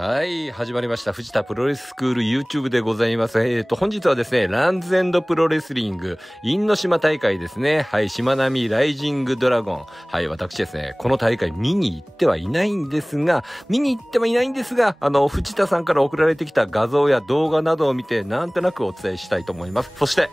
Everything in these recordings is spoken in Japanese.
はい、始まりました。藤田プロレススクール YouTube でございます。えっ、と、本日はですね、ランズエンドプロレスリング、因島大会ですね。はい、しまなみライジングドラゴン。はい、私ですね、この大会見に行ってはいないんですが、見に行ってはいないんですが、あの、藤田さんから送られてきた画像や動画などを見て、なんとなくお伝えしたいと思います。そして、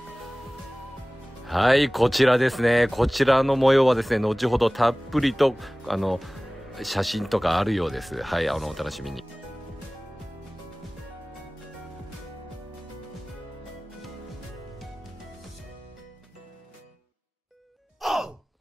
はい、こちらですね。こちらの模様はですね、後ほどたっぷりと、あの、写真とかあるようです。はい、あの、お楽しみに。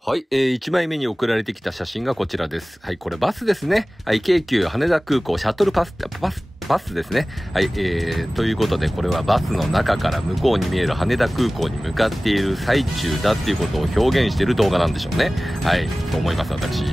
はい、えー、1枚目に送られてきた写真がこちらです。はい、これバスですね。はい、京急羽田空港シャトルパス、バス、バスですね。はい、えー、ということでこれはバスの中から向こうに見える羽田空港に向かっている最中だっていうことを表現している動画なんでしょうね。はい、と思います、私。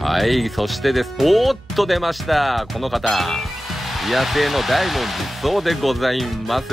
はい、そしてです。おーっと出ました。この方。野生の大文字そうでございます。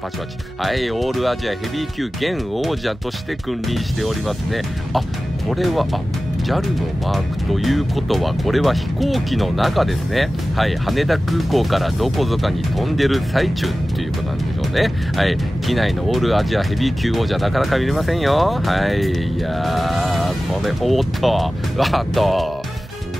パチパチ。はいオールアジアヘビー級現王者として君臨しておりますね。あこれはあ JAL のマークということはこれは飛行機の中ですね。はい羽田空港からどこぞかに飛んでる最中ということなんでしょうね。はい機内のオールアジアヘビー級王者なかなか見れませんよ。はいいやーこれおっとわーっと。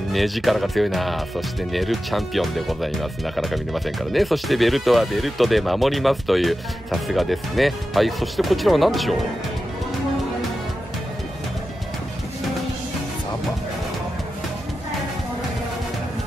目力が強いな。そして寝るチャンピオンでございます。なかなか見れませんからね。そしてベルトはベルトで守りますというさすがですね。はいそしてこちらは何でしょう？サバ。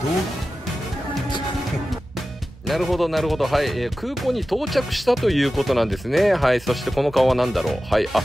なるほどなるほど。はい、えー空港に到着したということなんですね。はいそしてこの顔は何だろう？はいあ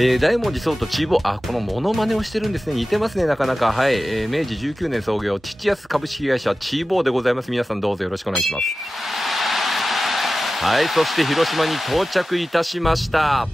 えー大文字そうとチーボあこのモノマネをしてるんですね。似てますねなかなか。はい、えー明治19年創業父安株式会社チーボーでございます。皆さんどうぞよろしくお願いします。はいそして広島に到着いたしました。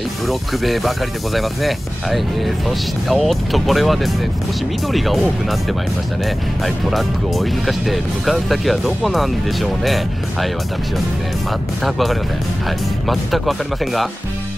はい、ブロック塀ばかりでございますね。はい、えーそして、おーっと、これはですね、少し緑が多くなってまいりましたね。はい、トラックを追い抜かして、向かう先はどこなんでしょうね。はい、私はですね、全くわかりません。はい、全くわかりませんが、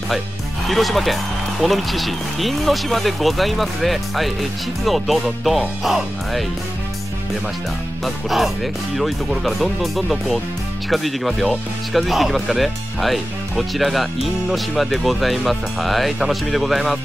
はい、広島県尾道市因島でございますね。はい、えー地図をどうぞ、ドン。はい、出ました。まずこれですね、広いところからどんどんどんどんこう、近づいていきますよ。近づいていきますかね。はい。こちらが因島でございます。はい。楽しみでございます。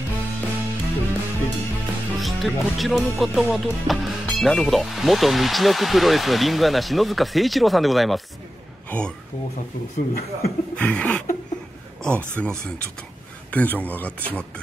そしてこちらの方はどあなるほど元道のくプロレスのリングアナ篠塚誠一郎さんでございますはい盗撮をするあすいませんちょっとテンションが上がってしまって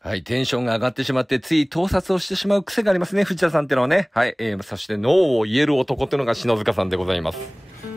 はい、テンションが上がってしまって、つい盗撮をしてしまう癖がありますね、藤田さんってのはね。はい、えー、そして、ノーを言える男ってのが篠塚さんでございます。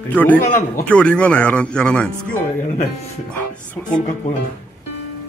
今日リン動画なの？今日リングアナやらやらないんですか？今日はやらないです。この格好なの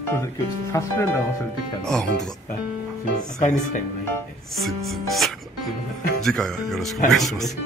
今日ちょっとサスペンダー忘れてきたんであ本当だ。赤いネクタイもないんで。すいません。でした次回はよろしくお願いします。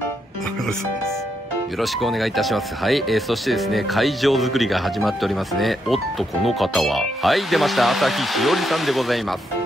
ありがとうございます。よろしくお願いいたします。はい、えー、そしてですね、会場作りが始まっておりますね。おっと、この方は、はい、出ました。朝日しおりさんでございます。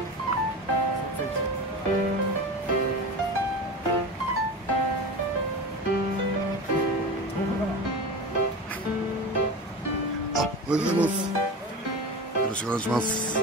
願いします。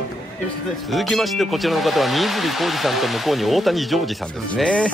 続きまして、こちらの方は、新泉浩二さんと向こうに大谷ジョージさんですね。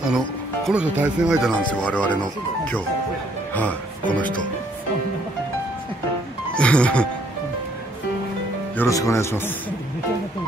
あのこの人対戦相手なんですよ我々の今日。はいこの人。よろしくお願いします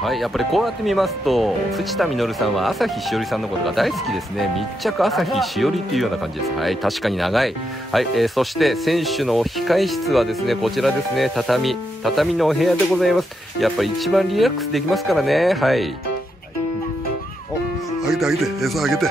はい、やっぱりこうやって見ますと、藤田実さんは朝日しおりさんのことが大好きですね。密着朝日しおりっていうような感じです。はい、確かに長い。はい、えーそして選手の控え室はですね、こちらですね、畳。畳のお部屋でございます。やっぱり一番リラックスできますからね。はい。あげてあげて餌あげて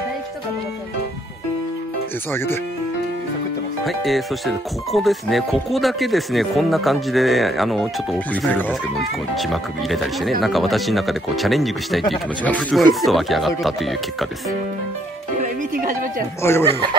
餌あげてはい、えー、そしてここですね、ここだけですね、こんな感じで、あの、ちょっとお送りするんですけど、こう字幕入れたりしてね、なんか私の中でこうチャレンジしたいという気持ちがふつふつと湧き上がったという結果です。ミーティング始まっちゃうあやばいやばい。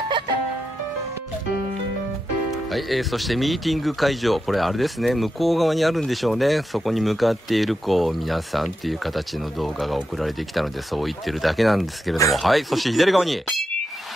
はい、えー、そしてミーティング会場、これあれですね、向こう側にあるんでしょうね。そこに向かっている、こう、皆さんっていう形の動画が送られてきたので、そう言ってるだけなんですけれども、はい、そして左側に、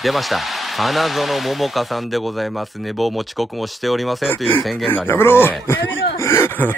出ました。花園桃香さんでございます。寝坊も遅刻もしておりませんという宣言がありますやめろね。やめろや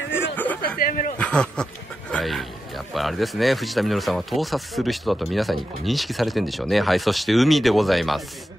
めろ盗撮やめろはい。やっぱりあれですね。藤田実さんは盗撮する人だと皆さんにこう認識されてんでしょうね。はい。そして海でございます。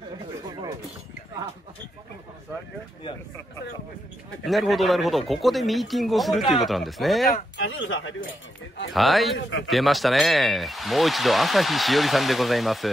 なるほど、なるほど。ここでミーティングをするということなんですね。はい。出ましたね。もう一度、朝日しおりさんでございます。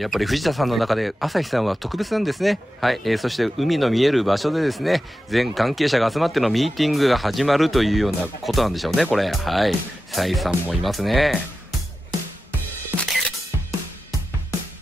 やっぱり藤田さんの中で朝日さんは特別なんですね。はい。えーそして海の見える場所でですね、全関係者が集まってのミーティングが始まるというようなことなんでしょうね、これ。はい。サイさんもいますね。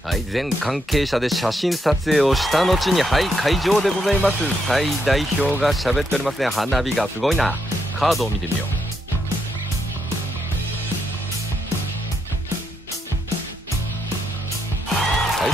はい、全関係者で写真撮影をした後に、はい、会場でございます。サイ代表が喋っておりますね。花火がすごいな。カードを見てみよう。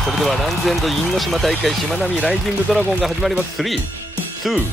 それではランズエンド因島大会しまなみライジングドラゴンが始まります。3、2、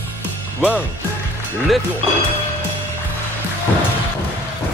1、レッツゴー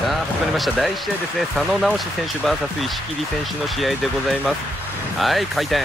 さあ始まりました。第1試合ですね。佐野直志選手 VS 石切選手の試合でございます。はい回転。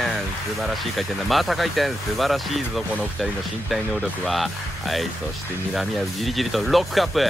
素晴らしい回転だ。また回転。素晴らしいぞこの2人の身体能力は。はいそして睨み合うじりじりとロックアップ。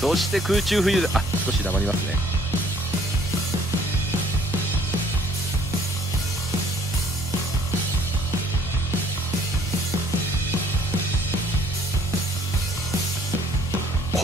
そして空中浮遊。あ少し黙りますね。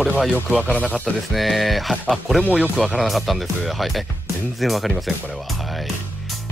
れはよくわからなかったですね。はい、あ、これもよくわからなかったんです。はい、え、全然わかりません、これは。はい。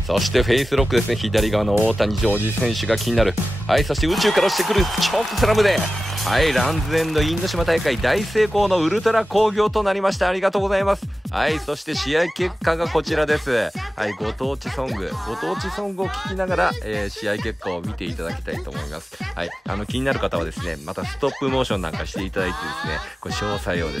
そしてフェイスロックですね。左側の大谷ジョージ選手が気になる。はい、そして宇宙から落ちてくるチョークスラムで、はい、ランズエンドインド島大会大成功のウルトラ興行となりました。ありがとうございます。はい、そして試合結果がこちらです。はい、ご当地ソング、ご当地ソングを聞きながら、えー試合結果を見ていただきたいと思います。はい、あの気になる方はですね、またストップモーションなんかしていただいてですね、これ詳細をで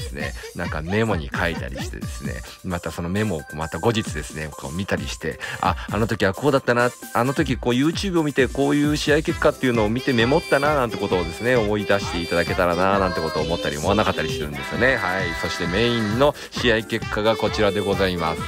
すね、なんかメモに書いたりしてですね、またそのメモをまた後日ですね、こう見たりして、あ、あの時はこうだったな、あの時こう YouTube を見てこういう試合結果っていうのを見てメモったな、なんてことをですね、思い出していただけたらな、なんてことを思ったり思わなかったりするんですよね。はい、そしてメインの試合結果がこちらでございます。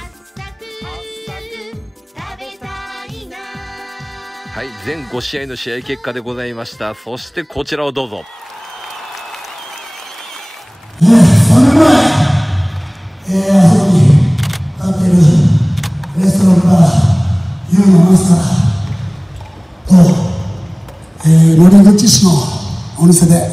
はい、全5試合の試合結果でございました。そしてこちらをどうぞ。3年前、えー、あそこに立っているレストランバー、ユーのマスターと、えー、森口市のお店で、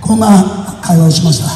こんな会話をしました。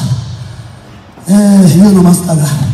えー、ユーのマスターが、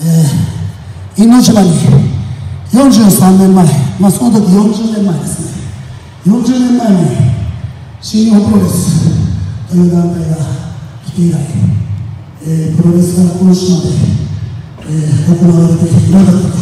えー、因島に43年前、まあその時40年前ですね、40年前に新日本プロレスという団体が来て以来、えープロレスがこの島で、えー行われていなかったと、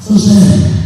そして、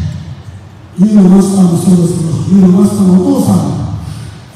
ユーのマスターもそうですけど、ユーのマスターのお父さん、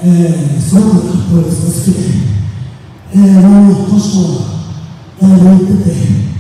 えーすごくプロレスが好きで、えー、もう年もだいぶ行ってて、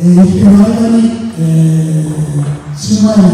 えー生きてる間に、えー死ぬ前に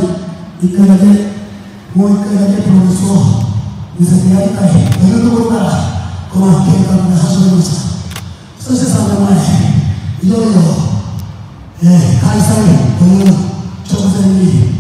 一回だけ、もう一回だけプロレスを見せてやりたいというところから、この計画が始まりました。そして3年前、いよいよ、えー開催という直前に、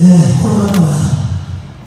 えーコロナ禍が、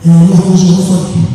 えー日本中を襲い、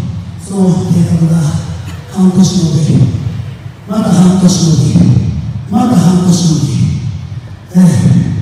その計画が半年後で、また半年後に、また半年後に、えー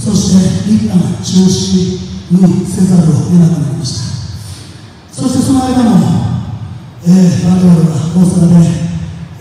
そして一旦中止にせざるを得なくなりました。そしてその間も、えー、我々は大阪で、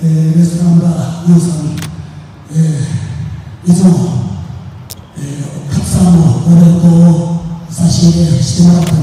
えー、レストランバー、ユーさんに、えーいつも、えー、たくさんのお弁当を差し入れしてもらったり、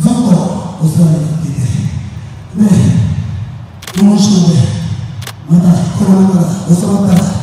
ずっとお世話になっていて、で、もう一度で、またコロナ禍が収まったら、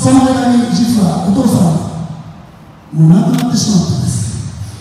その間に実はお父さん、もう亡くなってしまったんです。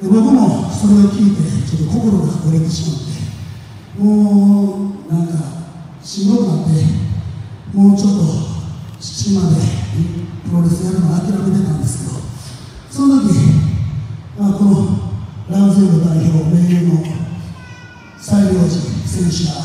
で僕もそれを聞いてちょっと心が折れてしまってもうなんかしんどくなってもうちょっと島でプロレスやるの諦めてたんですけどその時、まあ、このランゼル代表名誉の西良寺選手が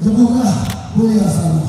で僕がボイヤーさんの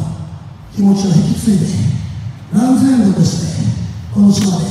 気持ちを引き継いでランズエンドとしてこの島で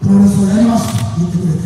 プロレスをやります。と言ってくれて。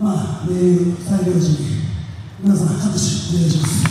まあ名誉最良人皆さん拍手お願いします。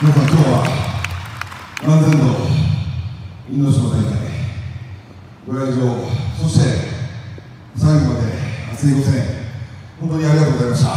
皆さん今日は万全の因島大会ご来場そして最後熱いご声本当にありがとうございました。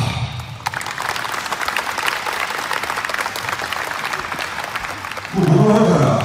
もう僕の方から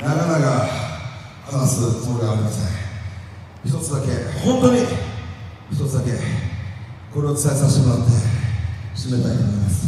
長々話すつもりはありません。一つだけ本当に一つだけこれを伝えさせてもらって締めたいと思います。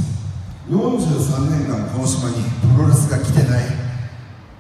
43年間この島にプロレスが来てない。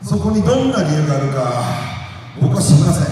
そこにどんな理由があるか僕は知りません。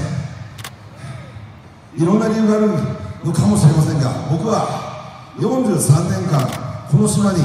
いろんな理由があるのかもしれませんが僕は43年間この島に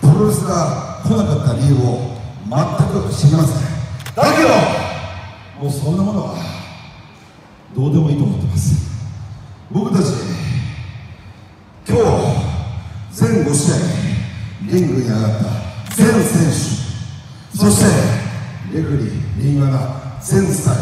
プロレスが来なかった理由を全く知りません。だけどもうそんなものはどうでもいいと思ってます。僕たち今日全5試合リングに上がった全選手そしてレフリーリングアナ全スタッフ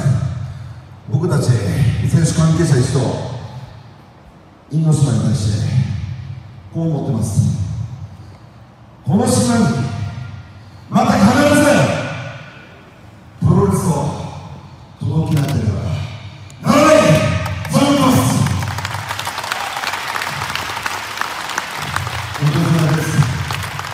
僕たち選手関係者一同因島に対してこう思ってます。この島に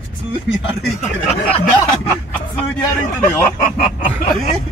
普通に歩いて。る普通に歩いてるよえ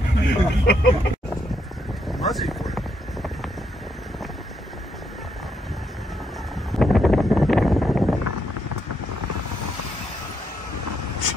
マジこれ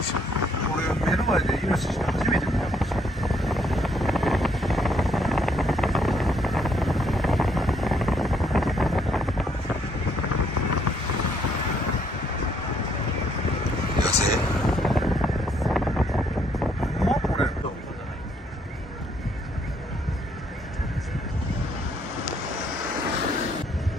これ目の前でイノシシ初めて見た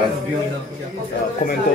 コメント。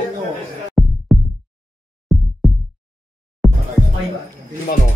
今の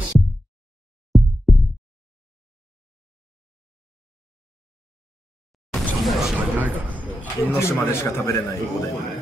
因島でしか食べれないおでん。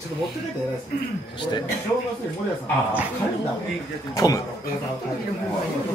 そして？トム。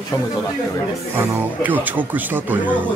トムとなっております。あの今日遅刻したという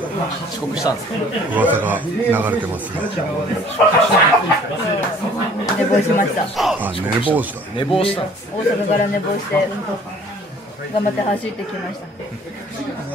遅刻したんですか？噂が流れてますが寝坊しました。あ寝坊した。寝坊したんです大阪から寝坊して頑張って走ってきました。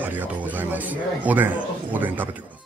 ありがとうございます。おでんおでん食べてください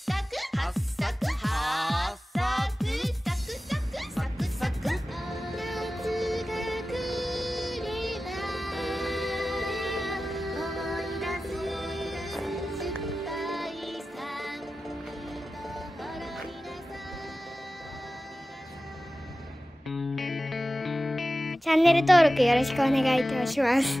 ャンネル登録よろしくお願いいたします。チ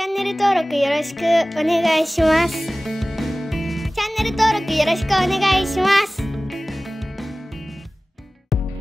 ャンネル登録よろしくお願いします。チャンネル登録よろしくお願いします。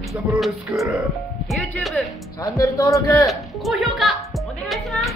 北プロレススクール YouTube チャンネル登録高評価お願いします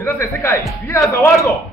目指せ世界ビアーズワールド